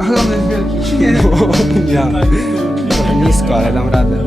Ale on jest wielki. Nie. Ja. Trochę nisko, ale dam radę.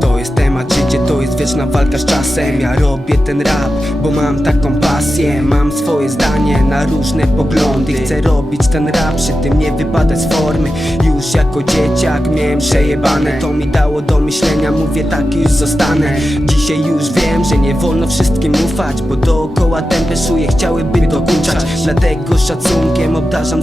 To jest temat życie, to jest wieczna walka z czasem Ja robię ten rap, bo mam taką pasję Mam swoje zdanie na różne poglądy Chcę robić ten rap, przy tym nie wypadać z formy Już jako dzieciak miałem przejebane To mi dało do myślenia, mówię tak już zostanę Dzisiaj już wiem, że nie wolno wszystkim ufać Bo dookoła tępe szuje chciałyby dokuczać. Dlatego szacunkiem obdarzam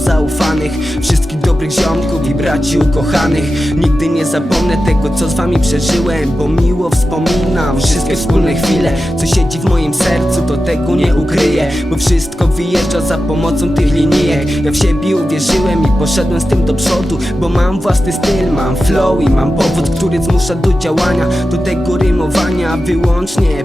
zaufanych Wszystkich dobrych ziomków i braci ukochanych. Nigdy nie zapomnę tego co z wami przeżyłem Bo miło wspominam wszystkie wspólne chwile. Co siedzi w moim sercu to tego nie ukryję Bo wszystko wyjeżdża za pomocą tych linijek. Ja w siebie uwierzyłem i poszedłem z tym do przodu Bo mam własny styl, mam flow i mam powód, który zmusza do działania Do tego rymowania wyłącznie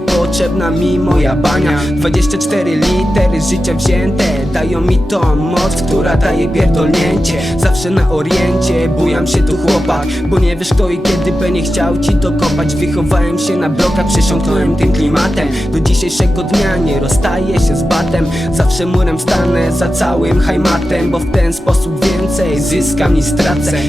potrzebna mi moja bania. 24 litery życia wzięte Dają mi tą moc, która daje pierdolnięcie. Zawsze na oriencie, bujam się tu chłopak Bo nie wiesz kto i kiedy będzie chciał ci dokopać. Wychowałem się na blokach, przesiąknąłem tym klimatem. Do dzisiejszego dnia nie rozstaję się z batem. Zawsze murem stanę za całym hajmatem Bo w ten sposób więcej zyskam niż stracę.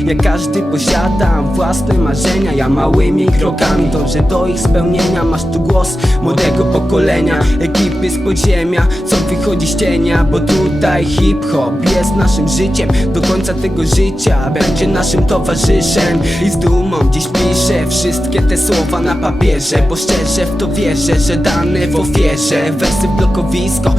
Ja każdy posiadam własne marzenia Ja małymi krokami dążę do ich spełnienia. Masz tu głos młodego pokolenia Ekipy z podziemia, co wychodzi z cienia Bo tutaj hip-hop jest naszym życiem. Do końca tego życia będzie naszym towarzyszem I z dumą dziś piszę wszystkie te słowa na papierze Bo szczerze w to wierzę, że dane ofierze Wersy w blokowisko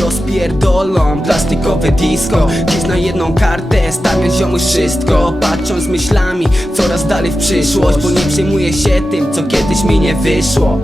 rozpierdolą plastikowe disco. Dziś na jedną kartę stawiam ziomuś wszystko. Patrząc myślami coraz dalej w przyszłość Bo nie przejmuję się tym, co kiedyś mi nie wyszło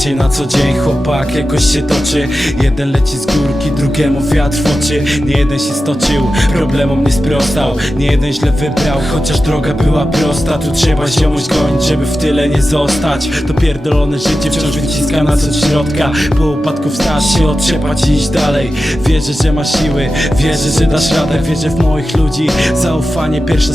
Życie na co dzień chłopak jakoś się toczy. Jeden leci z górki, drugiemu wiatr w oczy. Nie jeden się stoczył, problemom nie sprostał. Nie jeden źle wybrał, chociaż droga była prosta. Tu trzeba ziomuś gonić, żeby w tyle nie zostać. To pierdolone życie wciąż wyciska nas od środka. Po upadku wstać się, otrzepać i iść dalej. Wierzę, że masz siły, wierzę, że dasz radę. Wierzę w moich ludzi, zaufanie pierwsza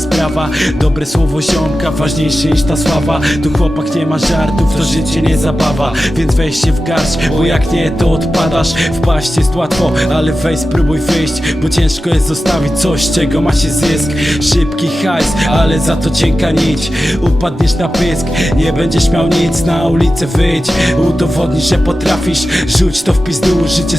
sprawa. Dobre słowo ziomka, ważniejsze niż ta sława. Tu chłopak nie ma żartów, to życie nie zabawa Więc weź się w garść, bo jak nie to odpadasz Wpaść jest łatwo, ale weź spróbuj wyjść Bo ciężko jest zostawić coś, czego ma się zysk. Szybki hajs, ale za to cienka nić. Upadniesz na pysk, nie będziesz miał nic. Na ulicę wyjdź, udowodnij, że potrafisz. Rzuć to w pizdu, życie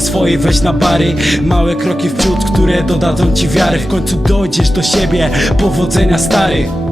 swoje weź na bary. Małe kroki w przód, które dodadzą ci wiary. W końcu dojdziesz do siebie, powodzenia stary